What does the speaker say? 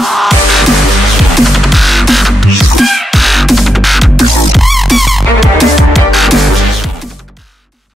Bye.